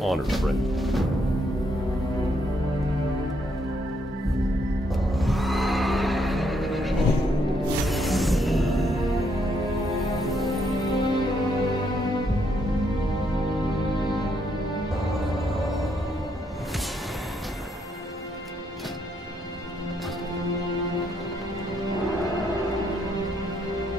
honor, friend.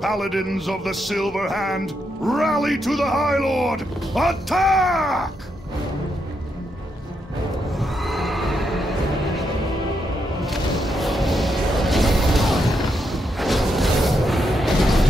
Paladins of the Silver Hand, rally to the High Lord! Attack!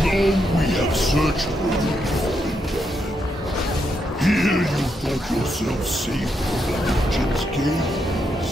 Long we have searched for you, Here you thought yourself safe from the Legion's gaze.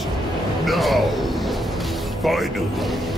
Now, finally,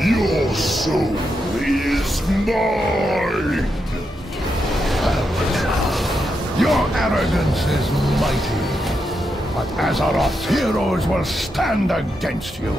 your soul is mine! Your arrogance is mighty, but Azeroth's heroes will stand against you.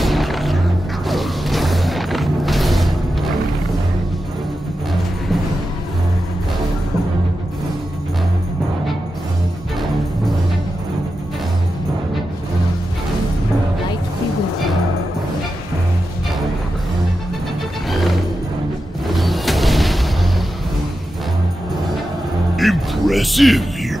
Civ hero.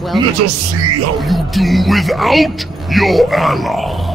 Well, Let us see how you do without your allies.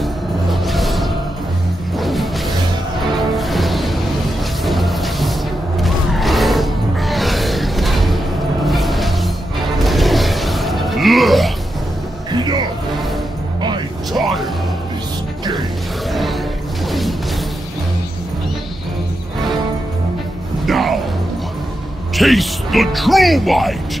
Taste the true might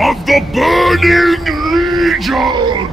of the Burning Legion!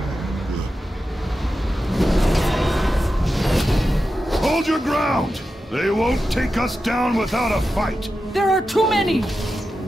Hold your ground! They won't take us down without a fight! There are too many!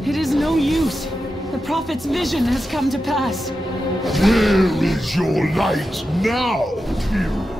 It is no use. The Prophet's vision has come to pass. Where is your light now, hero?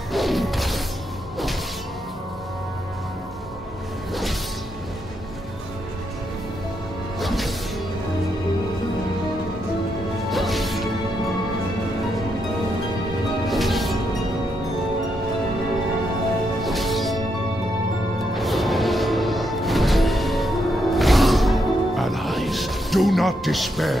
Do not despair.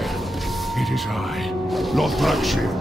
It is I, Lord Lothraxion,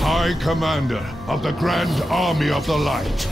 High Commander of the Grand Army of the Light.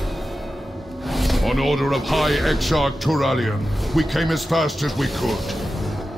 On order of High Exarch Turalyon, we came as fast as we could.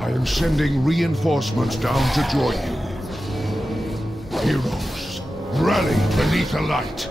I am sending reinforcements down to join you. Heroes, rally beneath the light.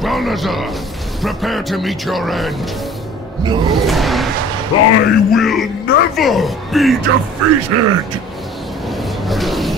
Balnazar, prepare to meet your end. No! I will never be defeated! We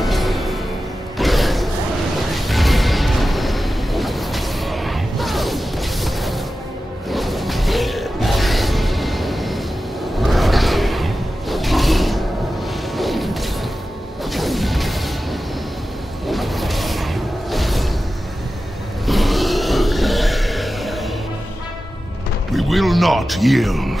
not yield.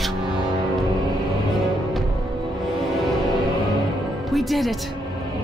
We did it.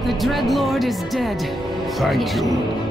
The Dreadlord is dead. Thank you,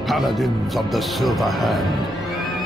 Paladins of the Silver Hand.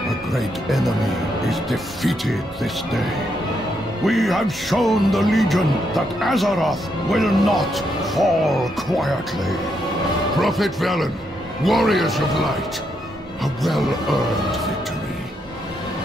A great enemy is defeated this day. We have shown the Legion that Azeroth will not fall quietly. Prophet Velen, Warriors of Light, a well-earned victory.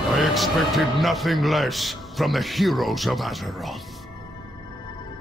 I expected nothing less from the heroes of Azeroth.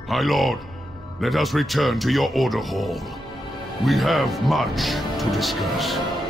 My lord, let us return to your order hall. We have much to discuss.